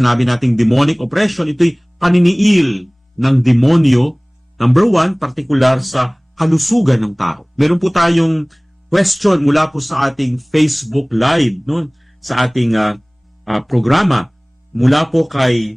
sinabi nating demonic oppression, ito'y paniniil ng demonyo, number one, partikular sa kalusugan ng tao. Meron po tayong question mula po sa ating Facebook Live, no? sa ating ah, ah, programa, mula po kay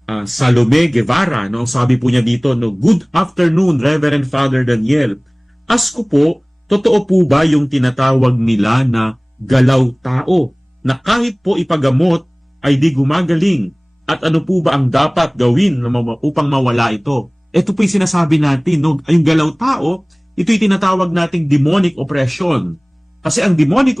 ah, Salome Guevara, no? sabi po niya dito, no? Good afternoon, Reverend Father Daniel. Ask ko po, totoo po ba yung tinatawag nila na galaw tao, na kahit po ipagamot ay di gumagaling? At ano po ba ang dapat gawin upang mawala ito? Ito po yung sinasabi natin, no? yung galaw tao, ito'y tinatawag nating demonic oppression. Kasi ang demonic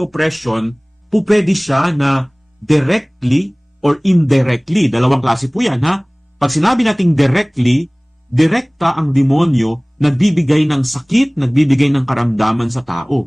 oppression, po pwede siya na directly or indirectly. Dalawang klase po yan, ha? Pag sinabi nating directly, direkta ang demonyo, nagbibigay ng sakit, nagbibigay ng karamdaman sa tao.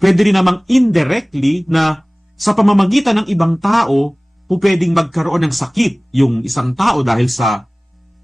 Pwede rin namang indirectly na sa pamamagitan ng ibang tao, po pwedeng magkaroon ng sakit yung isang tao dahil sa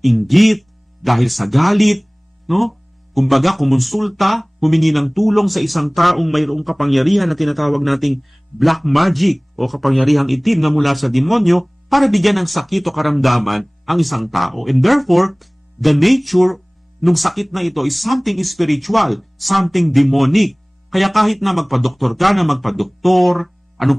inggit, dahil sa galit, no? Kumbaga, kumonsulta, humingi ng tulong sa isang taong mayroong kapangyarihan na tinatawag nating black magic o kapangyarihang itim na mula sa demonyo para bigyan ng sakit o karamdaman ang isang tao. And therefore, the nature nung sakit na ito is something spiritual, something demonic. Kaya kahit na magpa-doktor ka na magpa-doktor, anong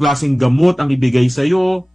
klaseng gamot ang ibigay sa iyo,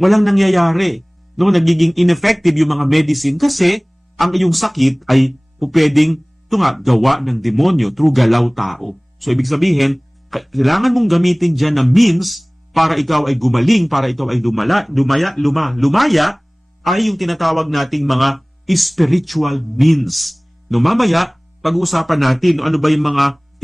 walang nangyayari. No, nagiging ineffective yung mga medicine kasi ang iyong sakit ay pwedeng ito nga, gawa ng demonyo through galaw tao. So, ibig sabihin, ka- kailangan mong gamitin dyan na means para ikaw ay gumaling, para ikaw ay lumala, lumaya, luma, lumaya, ay yung tinatawag nating mga spiritual means. No, mamaya, pag-uusapan natin ano ba yung mga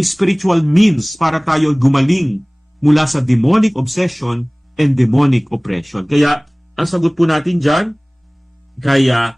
spiritual means para tayo ay gumaling mula sa demonic obsession and demonic oppression. Kaya, ang sagot po natin dyan, kaya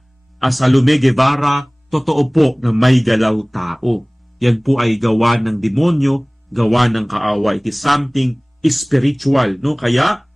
Salome Guevara, totoo po na may galaw tao. Yan po ay gawa ng demonyo, gawa ng kaawa. It is something spiritual. No? Kaya,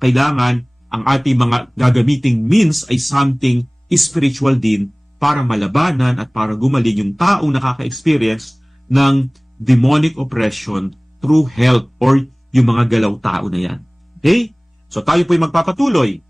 kailangan ang ating mga gagamiting means ay something spiritual din para malabanan at para gumaling yung taong nakaka-experience ng demonic oppression through health or yung mga galaw tao na yan. Okay? So tayo po'y magpapatuloy.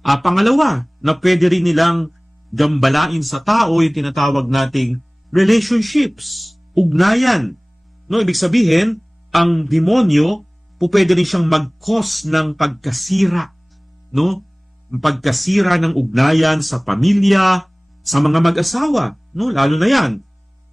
Ah, pangalawa, na pwede rin nilang gambalain sa tao yung tinatawag nating relationships, ugnayan. No, ibig sabihin, ang demonyo po pwede rin siyang mag-cause ng pagkasira, no? Pagkasira ng ugnayan sa pamilya, sa mga mag-asawa, no? Lalo na 'yan.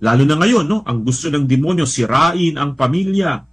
Lalo na ngayon, no? Ang gusto ng demonyo sirain ang pamilya,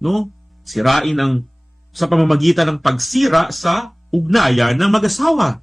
no? Sirain ang sa pamamagitan ng pagsira sa ugnayan ng mag-asawa.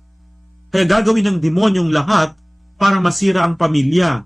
Kaya gagawin ng demonyong lahat para masira ang pamilya.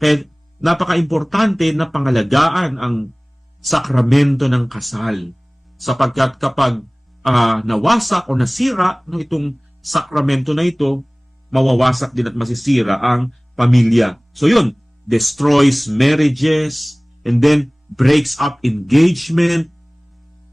Kaya napaka-importante na pangalagaan ang sakramento ng kasal. Sapagkat kapag ah, nawasak o nasira no, itong sakramento na ito, mawawasak din at masisira ang pamilya. So yun, destroys marriages, and then breaks up engagement,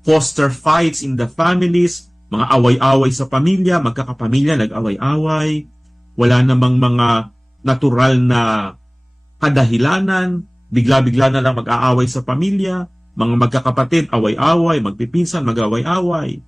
foster fights in the families, mga away-away sa pamilya, magkakapamilya, nag-away-away, wala namang mga natural na kadahilanan, bigla-bigla na lang mag-aaway sa pamilya, mga magkakapatid, away-away, magpipinsan, mag-away-away.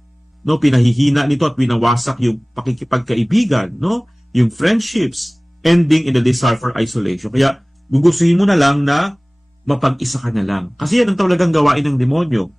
No, pinahihina nito at pinawasak yung pakikipagkaibigan, no? Yung friendships, ending in the desire for isolation. Kaya, gugustuhin mo na lang na mapag-isa ka na lang. Kasi yan ang talagang gawain ng demonyo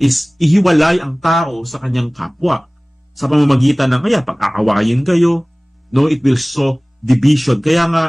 is ihiwalay ang tao sa kanyang kapwa sa pamamagitan ng kaya pag-aawayin kayo. No it will sow division. Kaya nga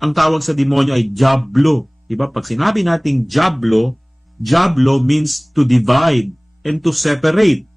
ang tawag sa demonyo ay diablo di ba pag sinabi nating diablo diablo means to divide and to separate.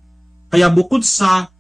Kaya bukod sa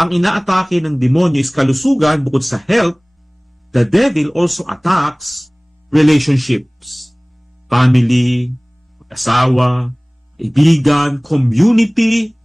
ang inaatake ng demonyo is kalusugan bukod sa health the devil also attacks relationships. Family asawa kaibigan, community,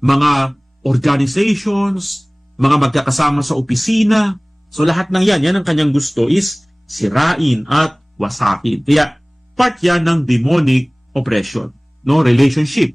mga organizations, mga magkakasama sa opisina. So lahat ng yan, yan ang kanyang gusto is sirain at wasakin. Kaya part yan ng demonic oppression, no relationship.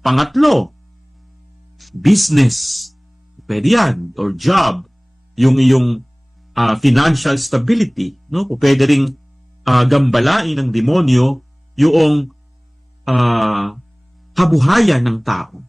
Pangatlo, business. Pwede yan, or job. Yung iyong ah, financial stability, no? O pwede ring ah, gambalain ng demonyo yung ah, kabuhayan ng tao.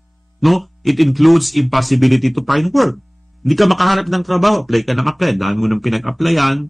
No? It includes impossibility to find work. Hindi ka makahanap ng trabaho, apply ka ng apply, dami mo nang pinag-applyan.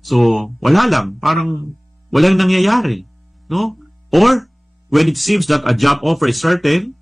So, wala lang, parang walang nangyayari, no? Or when it seems that a job offer is certain,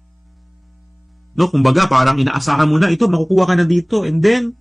no, kumbaga parang inaasahan mo na ito, makukuha ka na dito and then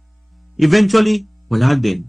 eventually wala din.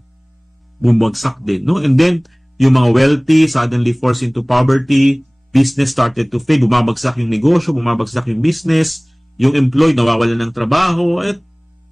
Bumagsak din, no? And then yung mga wealthy suddenly forced into poverty, business started to fail, bumabagsak yung negosyo, bumabagsak yung business, yung employed nawawalan ng trabaho, at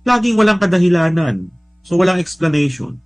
laging walang kadahilanan. So walang explanation.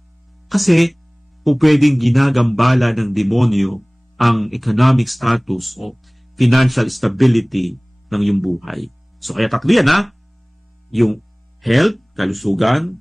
Kasi kung pwedeng ginagambala ng demonyo ang economic status o financial stability ng iyong buhay. So kaya tatlo yan ha. Yung health, kalusugan,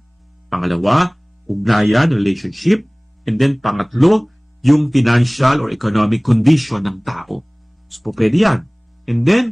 pangalawa, ugnayan, relationship, and then pangatlo, yung financial or economic condition ng tao. So pwede yan. And then,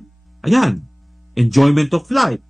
ayan, enjoyment of life.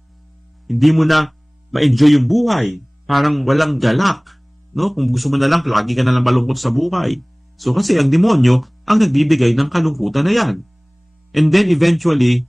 Hindi mo na ma-enjoy yung buhay. Parang walang galak. No? Kung gusto mo na lang, lagi ka na lang malungkot sa buhay. So kasi ang demonyo ang nagbibigay ng kalungkutan na yan. And then eventually,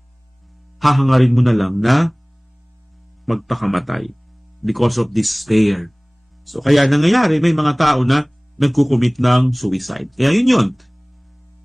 hahangarin mo na lang na magpakamatay because of despair. So kaya nangyayari, may mga tao na nagkukumit ng suicide. Kaya yun yun.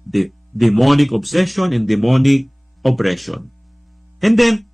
De- demonic obsession and demonic oppression. And then,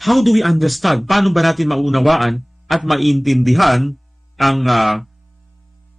how do we understand? Paano ba natin maunawaan at maintindihan ang ah,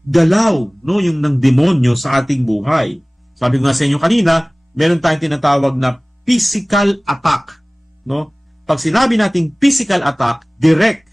galaw, no, yung ng demonyo sa ating buhay? Sabi ko nga sa inyo kanina, meron tayong tinatawag na physical attack, no? Pag sinabi nating physical attack, direct,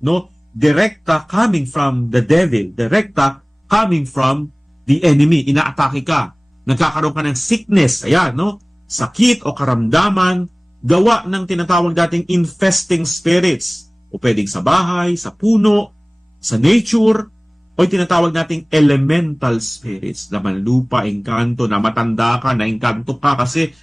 no? Direkta coming from the devil, direkta coming from the enemy. Inaatake ka. Nagkakaroon ka ng sickness, ayan, no? Sakit o karamdaman, gawa ng tinatawag dating infesting spirits. O pwedeng sa bahay, sa puno, sa nature, o tinatawag nating elemental spirits, laman lupa, engkanto, na matanda ka, na engkanto ka kasi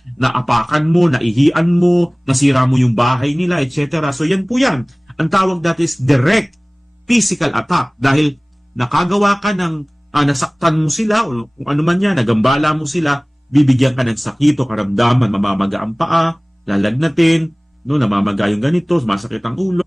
naapakan mo, naihian mo, nasira mo yung bahay nila, etc. So yan po yan. Ang tawag dati is direct physical attack dahil nakagawa ka ng ah, nasaktan mo sila o kung ano man yan, nagambala mo sila, bibigyan ka ng sakit o karamdaman, mamamaga ang paa, lalagnatin, no, namamaga yung ganito, masakit ang ulo.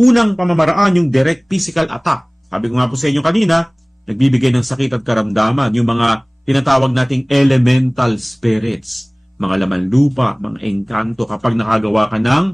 Unang pamamaraan yung direct physical attack. Sabi ko nga po sa inyo kanina, nagbibigay ng sakit at karamdaman, yung mga tinatawag nating elemental spirits, mga laman lupa, mga engkanto, kapag nakagawa ka ng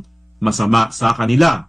masama sa kanila.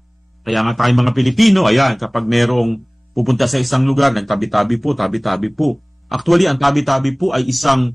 Kaya nga tayong mga Pilipino, ayan, kapag merong pupunta sa isang lugar, nagtabi-tabi po, tabi-tabi po. Actually, ang tabi-tabi po ay isang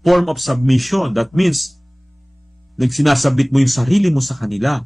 form of submission. That means, nagsinasabit mo yung sarili mo sa kanila.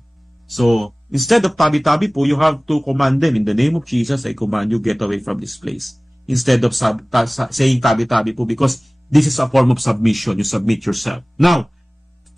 So, instead of tabi-tabi po, you have to command them, in the name of Jesus, I command you, get away from this place. Instead of sub, ta, sa, saying tabi-tabi po, because this is a form of submission. You submit yourself. Now,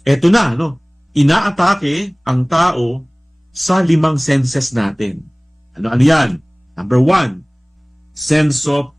eto na, no? Inaatake ang tao sa limang senses natin. Ano, ano yan? Number one, sense of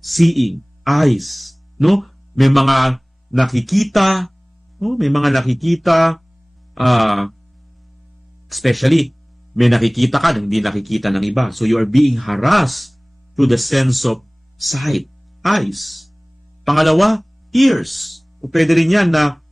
seeing, eyes. No? May mga nakikita, no? may mga nakikita, ah, especially, may nakikita ka na hindi nakikita ng iba. So you are being harassed through the sense of sight, eyes. Pangalawa, ears. O pwede rin yan na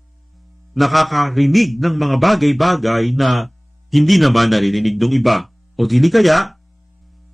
nakakarinig ng mga bagay-bagay na hindi naman naririnig ng iba. O dili kaya,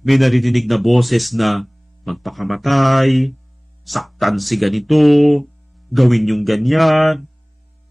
may naririnig na boses na magpakamatay, saktan si ganito, gawin yung ganyan,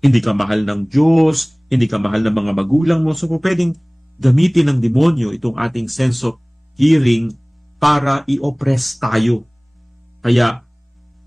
hindi ka mahal ng Diyos, hindi ka mahal ng mga magulang mo. So, pwedeng gamitin ng demonyo itong ating sense of hearing para i-oppress tayo. Kaya,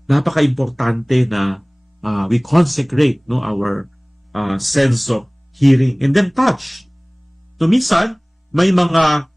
napaka-importante na uh, we consecrate no, our uh, sense of hearing. And then touch. So, minsan, may mga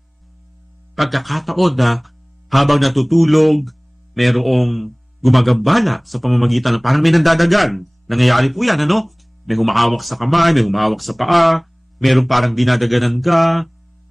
pagkakataon na habang natutulog, merong gumagambala sa pamamagitan ng parang may nandadagan. Nangyayari po yan, ano? May humahawak sa kamay, may humahawak sa paa, merong parang dinadaganan ka,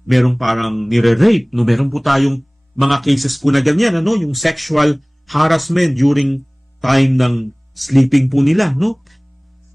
merong parang nire-rape, no? Meron po tayong mga cases po na ganyan, ano? Yung sexual harassment during time ng sleeping po nila, no?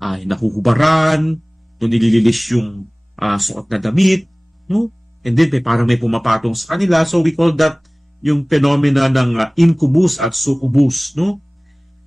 Ay, nakuhubaran, no, nilililis yung ah, suot na damit, no? And then, may parang may pumapatong sa kanila. So, we call that yung phenomena ng ah, incubus at succubus, no?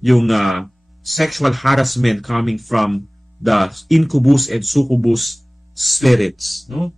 Yung ah, sexual harassment coming from the incubus and succubus spirits. No?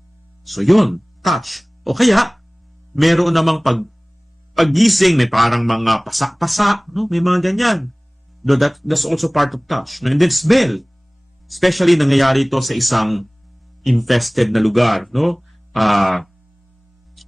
So yun, touch. O kaya, meron namang pag paggising, may parang mga pasak-pasa, no? may mga ganyan. No, that, that's also part of touch. No? And then smell. Especially nangyayari ito sa isang infested na lugar. No? Ah,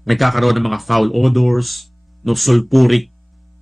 nagkakaroon ng mga foul odors, no sulfuric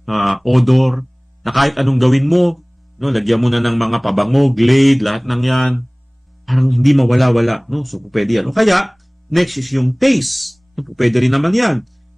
ah, odor, na kahit anong gawin mo, no, lagyan mo na ng mga pabango, glade, lahat ng yan, parang hindi mawala-wala, no? So, pwede yan. O kaya, next is yung taste. No, pwede rin naman yan.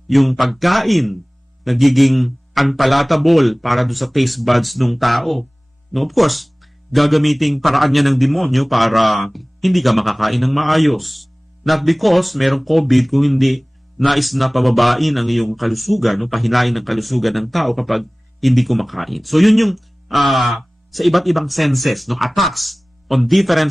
Yung pagkain, nagiging unpalatable para do sa taste buds ng tao. No, of course, gagamiting paraan niya ng demonyo para hindi ka makakain ng maayos. Not because merong COVID, kung hindi nais na pababain ang iyong kalusugan, no, pahinain ng kalusugan ng tao kapag hindi kumakain. So yun yung ah, sa iba't ibang senses, no, attacks on different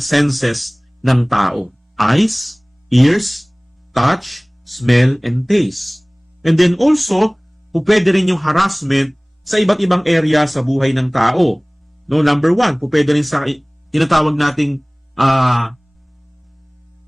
senses ng tao. Eyes, ears, touch, smell, and taste. And then also, pwede rin yung harassment sa iba't ibang area sa buhay ng tao. No, number one, po pwede rin sa tinatawag nating ah,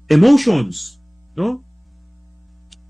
emotions. No?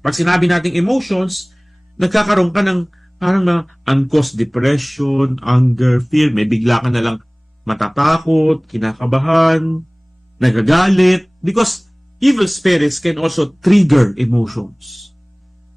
Pag sinabi nating emotions, nagkakaroon ka ng parang mga uncaused depression, anger, fear, may bigla ka na lang matatakot, kinakabahan, nagagalit, because evil spirits can also trigger emotions.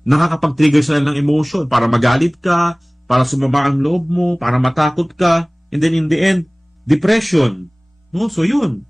Nakakapag-trigger sila ng emotion para magalit ka, para sumama ang loob mo, para matakot ka, and then in the end, depression. No? So yun.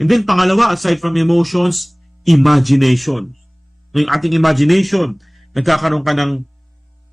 And then pangalawa, aside from emotions, imagination. Yung ating imagination, nagkakaroon ka ng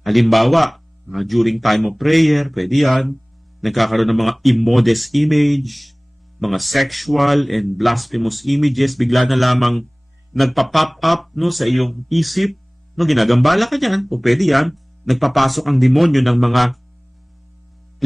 halimbawa, uh, during time of prayer, pwede yan. Nagkakaroon ng mga immodest image, mga sexual and blasphemous images, bigla na lamang nagpa-pop up no, sa iyong isip. No, ginagambala ka dyan, o pwede yan. Nagpapasok ang demonyo ng mga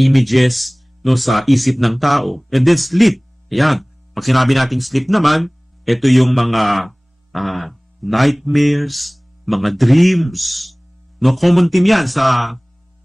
images no, sa isip ng tao. And then sleep. Ayan. Pag sinabi nating sleep naman, ito yung mga ah, nightmares, mga dreams. No, common theme yan sa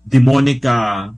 demonic ah,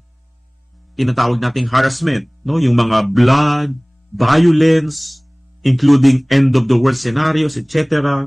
tinatawag nating harassment, no? Yung mga blood, violence, including end of the world scenarios, etc.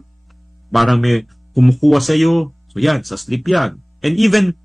Parang may kumukuha sa iyo. So yan, sa sleep yan. And even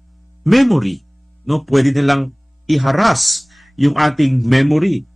memory, no? Pwede nilang iharas yung ating memory.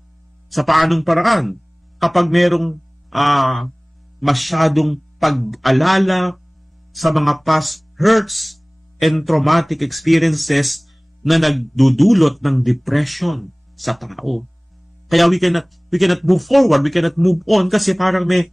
Sa paanong paraan? Kapag merong ah, masyadong pag-alala sa mga past hurts and traumatic experiences na nagdudulot ng depression sa tao. Kaya we cannot we cannot move forward, we cannot move on kasi parang may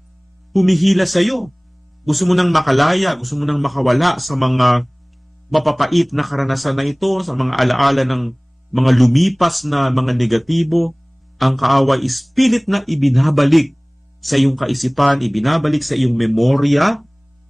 humihila sa iyo. Gusto mo nang makalaya, gusto mo nang makawala sa mga mapapait na karanasan na ito, sa mga alaala ng mga lumipas na mga negatibo. Ang kaaway is pilit na ibinabalik sa iyong kaisipan, ibinabalik sa iyong memorya,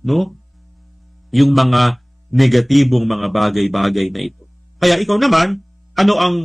no? Yung mga negatibong mga bagay-bagay na ito. Kaya ikaw naman, ano ang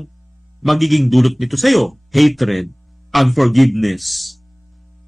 magiging dulot nito sa iyo? Hatred, unforgiveness.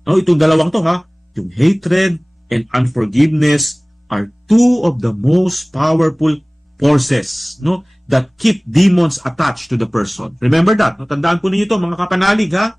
No, itong dalawang to ha, yung hatred and unforgiveness are two of the most powerful forces, no, that keep demons attached to the person. Remember that. No? Tandaan po ninyo ito, mga kapanalig ha.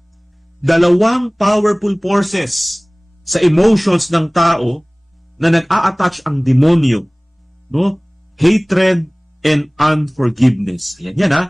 Dalawang powerful forces sa emotions ng tao na nag-a-attach ang demonyo, no? Hatred and unforgiveness. Yan yan ha.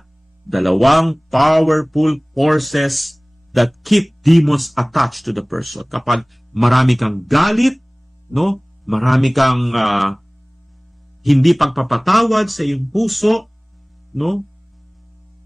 Dalawang powerful forces that keep demons attached to the person. Kapag marami kang galit, no? Marami kang ah, hindi pagpapatawad sa iyong puso, no?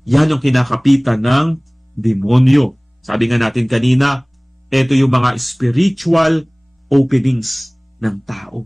Yan yung kinakapitan ng demonyo. Sabi nga natin kanina, ito yung mga spiritual openings ng tao.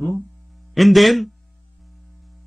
No? And then,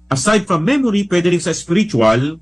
aside from memory, pwede rin sa spiritual,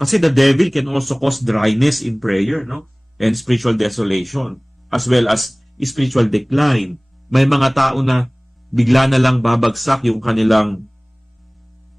kasi the devil can also cause dryness in prayer, no? And spiritual desolation, as well as spiritual decline. May mga tao na bigla na lang babagsak yung kanilang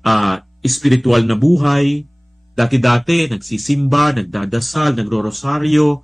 ah, spiritual na buhay. Dati-dati, nagsisimba, nagdadasal, nagro-rosaryo,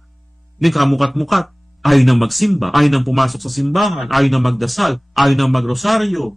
nagkamukat-mukat. Ayaw nang magsimba, ayaw nang pumasok sa simbahan, ayaw nang magdasal, ayaw nang magrosaryo.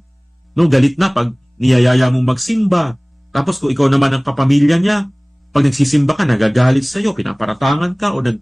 No, galit na pag niyayaya mong magsimba. Tapos kung ikaw naman ang kapamilya niya, pag nagsisimba ka, nagagalit sa iyo, pinaparatangan ka o nag,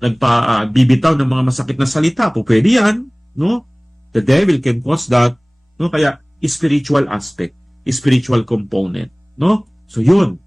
nagpa, ah, bibitaw ng mga masakit na salita, po pwede yan. no? The devil can cause that, no? Kaya spiritual aspect, spiritual component, no? So yun,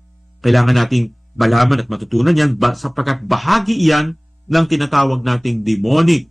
kailangan nating malaman at matutunan yan sapagkat bahagi iyan ng tinatawag nating demonic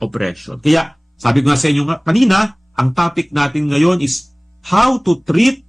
oppression. Kaya, sabi ko nga sa inyo nga kanina, ang topic natin ngayon is how to treat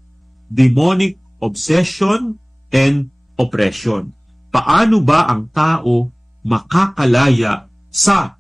demonic obsession and oppression. Paano ba ang tao makakalaya sa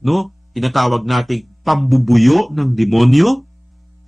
no tinatawag nating pambubuyo ng demonyo,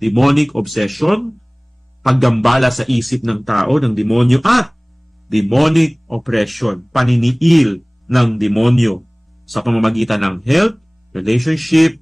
demonic obsession, paggambala sa isip ng tao ng demonyo at demonic oppression, paniniil ng demonyo sa pamamagitan ng health, relationship,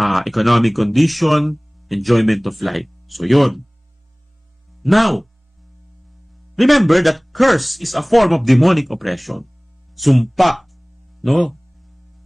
ah, economic condition, enjoyment of life. So yun. Now, remember that curse is a form of demonic oppression. Sumpa, no?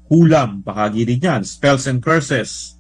Hulam, bahagi din yan. Spells and curses.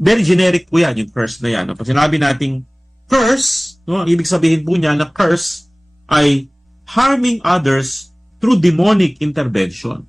Very generic po yan, yung curse na yan. Pag sinabi nating curse, no, ibig sabihin po niya na curse ay harming others through demonic intervention.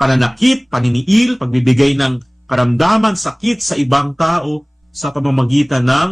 Pananakit, paniniil, pagbibigay ng karamdaman, sakit sa ibang tao sa pamamagitan ng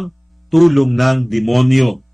tulong ng demonyo.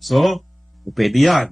So, pwede yan.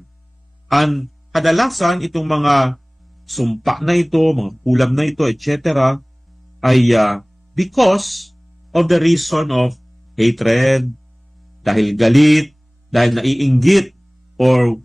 Ang kadalasan itong mga sumpa na ito, mga kulam na ito, etc. ay ah, because of the reason of hatred, dahil galit, dahil naiinggit, or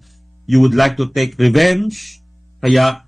you would like to take revenge. Kaya,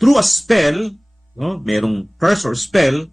through a spell, no, merong curse or spell,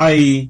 ay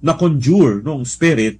na-conjure ng spirit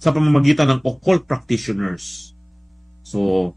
sa pamamagitan ng occult practitioners. So,